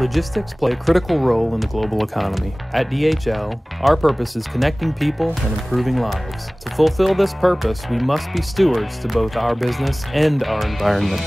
Logistics play a critical role in the global economy. At DHL, our purpose is connecting people and improving lives. To fulfill this purpose, we must be stewards to both our business and our environment.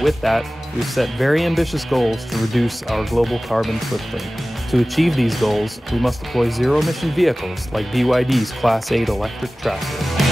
With that, we've set very ambitious goals to reduce our global carbon footprint. To achieve these goals, we must deploy zero emission vehicles like BYD's Class 8 electric tractor.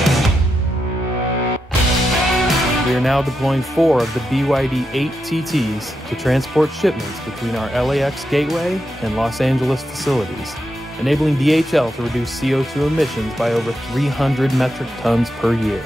We are now deploying four of the BYD 8 TTs to transport shipments between our LAX gateway and Los Angeles facilities, enabling DHL to reduce CO2 emissions by over 300 metric tons per year.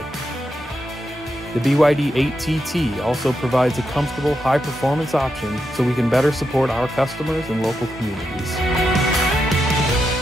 The BYD 8TT also provides a comfortable, high performance option so we can better support our customers and local communities.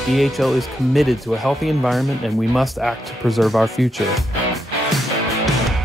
DHL is committed to a healthy environment and we must act to preserve our future.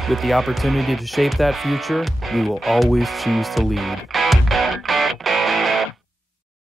With the opportunity to shape that future, we will always choose to lead.